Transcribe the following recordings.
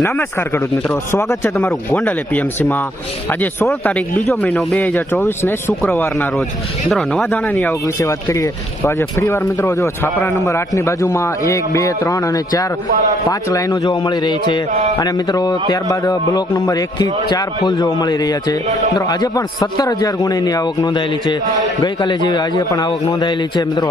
નમસ્કાર ખેડૂત મિત્રો, સ્વાગત છે તમારું ગોંડલ એપીએમસીમાં આજે સોળ તારીખ બીજો મહિનો બે હજાર ચોવીસને શુક્રવારના રોજ. મિત્રો, નવા દાણાની આવક વિશે વાત કરીએ તો આજે ફ્રીવાર મિત્રો, જો છાપરા નંબર આઠની બાજુમાં એક, બે, ત્રણ અને ચાર, પાંચ લાઈનો જોવા મળી રહી છે. અને મિત્રો, ત્યારબાદ બ્લોક નંબર એકથી ચાર ફૂલ જોવા મળી રહ્યા છે. મિત્રો, આજે પણ સત્તર હજાર ગુણીની આવક નોંધાયેલી છે. ગઈકાલે જેવી આજે પણ આવક નોંધાયેલી છે. મિત્રો,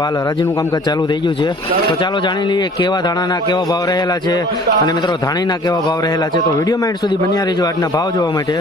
હાલ હરાજીનું કામકાજ ચાલુ થઈ ગયું છે. તો ચાલો જાણી લઈએ કેવા ધાણાના કેવા ભાવ રહેલા છે. અને મિત્રો, ધાણીના કેવા ભાવ રહેલા છે તો વીડિયો માઇન્ડ સુધી બન્યા રહેજો આજના ભાવ જોવા માટે.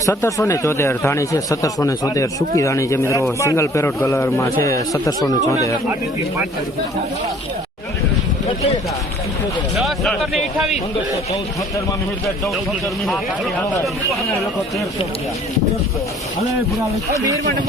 સત્તરસો ને ચોતેર ધાણી છે, સત્તરસો ને ચોતેર સૂકી ધાણી છે મિત્રો. સિંગલ પેરોટ કલરમાં છે, સત્તરસો ને ચોતેર.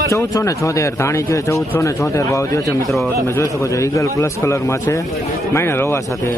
ચૌદસો ને છોતેર ધાણી છે, ચૌદસો ને છોતેર ભાવ થયો છે. મિત્રો, તમે જોઈ શકો છો, ઈગલ પ્લસ કલરમાં છે. માઇનર રવા સાથે.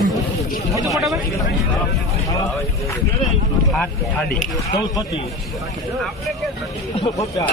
પચાસ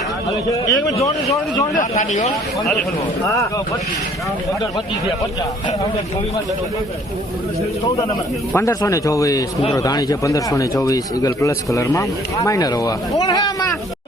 પંદરસો ને ચોવીસ મિત્રો ધાણી છે પંદરસો ને ચોવીસ ઈગલ પ્લસ કલરમાં માઇનર રવા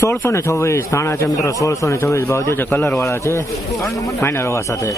સોળસો ને છવ્વીસ ધાણા છે મિત્રો સોળસો ને છવ્વીસ ભાવ જે કલર વાળા છે માઇનર રવા સાથે.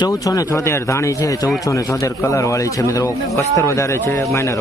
ચૌદસો ને છોતેર ધાણી છે, ચૌદસો ને છોતેર કલર વાળી છે મિત્રો. કસ્તર વધારે છે માઇનર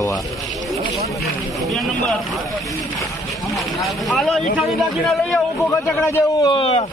હાલો ઈઠાવી દાખીને લઈએ ઊભો કચકડા જેવું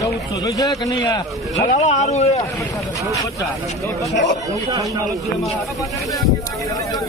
ચૌદસો જોઈશે કે નહીં આ સારું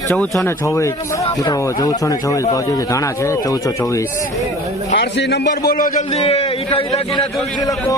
ચૌદસો ને છવ્વીસ મિત્રો ચૌદસો ને છવ્વીસ ભાવ જે છે ધાણા છે ચૌદસો ચોવીસ આરસી નંબર બોલો જલ્દી ઈઠાવી દાખીને તુલસી લખો.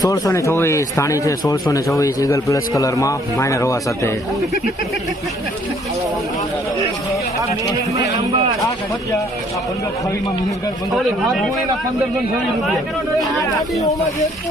સોળસો ને ચોવીસ થાણી છે, સોળસો ને ચોવીસ ઈગલ પ્લસ કલરમાં માઇનર રવા સાથે.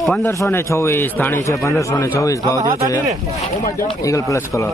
પંદરસો ને ચોવીસ થાણી છે, પંદરસો ને ચોવીસ ભાવ જે છે. ઈગલ પ્લસ કલર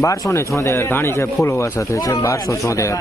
બારસો ને છોતેર. ધાણી છે, ફૂલ હોવા સાથે છે, બારસો છોતેર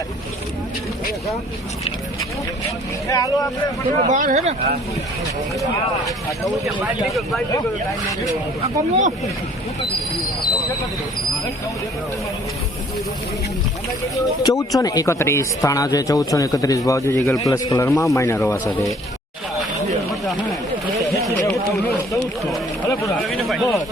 ચૌદસો ને એકત્રીસ થાણા છે, ચૌદસો ને એકત્રીસ ભાવ છે ઈગલ પ્લસ કલરમાં માઇનર હોવા સાથે.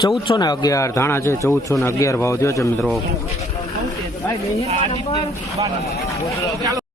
ચૌદસો ને અગિયાર ધાણા છે ચૌદસો ને અગિયાર ભાવ થયો છે મિત્રો.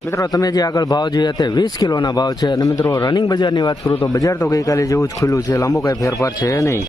મિત્રો, તમે જે આગળ ભાવ જોઈએ તે વીસ કિલોના ભાવ છે. અને મિત્રો રનિંગ બજારની વાત કરું તો બજાર તો ગઈકાલે જેવું જ ખુલ્લું છે. લાંબો કઈ ફેરફાર છે નહીં.